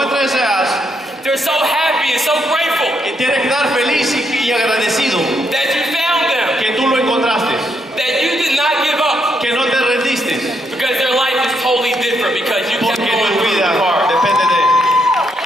deseas, they're so happy and so grateful que tienes que estar feliz y, y agradecido that you found them, que tú lo encontraste, that you did not give up, que no te rendiste, because their life is totally different because you porque kept going through the far. depende de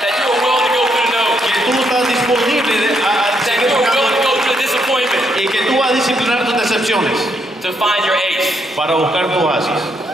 that you willing to go through the nose, que tú estás disponible a, a that you willing to go through the disappointment, y que tú vas a disciplinar tus decepciones, to find your ace, para buscar tu oasis.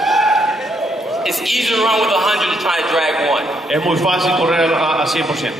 It's easier to run with a hundred than trying to drag one. Es muy fácil correr a, a 100%.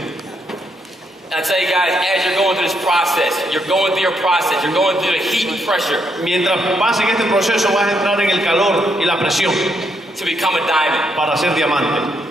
I tell you guys, as you're going through this process, you're going through your process, you're going through the heat and pressure Mientras pases este proceso vas a entrar en el calor y la presión to become a diamond. para ser diamante.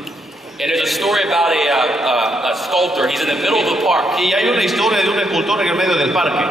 And there's a story about a, uh, uh, a sculptor. He's in the middle of the park, Y hay una historia de un escultor en el medio del parque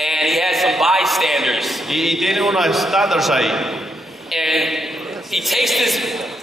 and he has some bystanders. y, y tiene unos standards ahí. He takes this,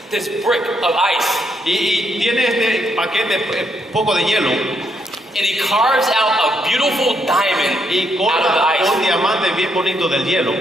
this brick of ice, Y, y tiene este paquete, eh, poco de hielo, and he carves out a beautiful diamond y out of the corta un ice. diamante bien bonito del hielo.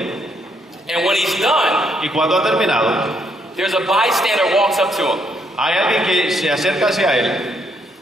And when he's done, Y cuando ha terminado, there's a bystander walks up to him, hay alguien que se acerca hacia él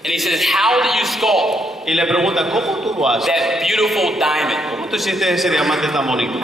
and he says, "How do you sculpt y le pregunta, ¿cómo tú lo haces? that beautiful diamond?" ¿Cómo tú hiciste ese diamante tan bonito?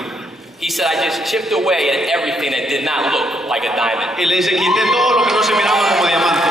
He said, "I just chipped away at everything that did not look like a diamond." Y le dice, quité todo lo que no se miraba como diamante.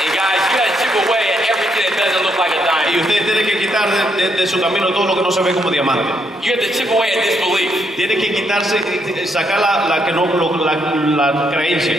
And guys, you got to chip away at everything that doesn't look like a Y diamond. usted tiene que quitar de, de- de su camino todo lo que no se ve como diamante. You have to chip away at disbelief. Tiene que quitarse, sacar la, la que no, lo- la, la creencia.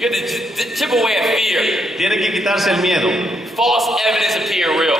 You have to ch- ch- chip away at fear. Tiene que quitarse el miedo. False evidence appear real.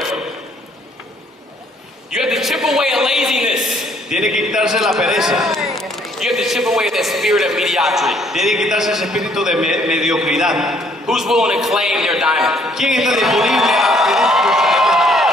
You have to chip away at laziness. Tiene que quitarse la pereza. You have to chip away that spirit of mediocrity. Tiene que quitarse ese espíritu de me- mediocridad. Who's willing to claim their diamond? ¿Quién está disponible a pedir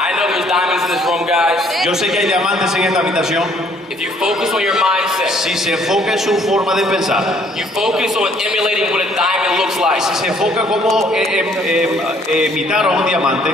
I know there's diamonds in this room, guys. Yo sé que hay diamantes en esta habitación. If you focus on your mindset, Si se enfoca en su forma de pensar, you focus on emulating what a diamond looks like. si se enfoca como eh, eh, eh, eh, imitar a un diamante,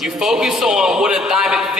You focus on what a diamond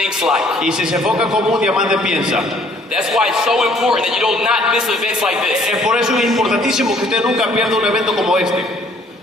thinks like. y si se enfoca como un diamante piensa, That's why it's so important that you do not miss events like this. es por eso es importantísimo que usted nunca pierda un evento como este.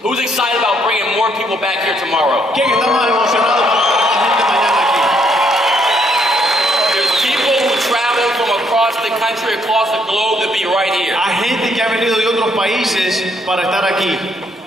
Who's excited about bringing more people back here tomorrow? ¿Quién está más emocionado para traer a gente mañana aquí? There's people who travel from across the country, across the globe to be right here. Hay gente que ha venido de otros países para estar aquí.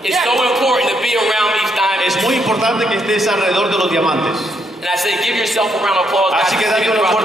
It's so important to be around these diamonds. Es muy importante que estés alrededor de los diamantes. And I say, give yourself a round of applause. Así que dale un fuerte the day. aplauso.